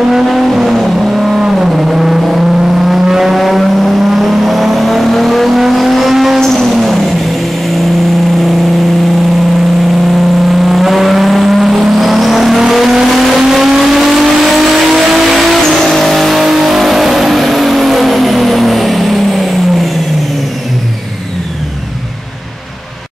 Amen.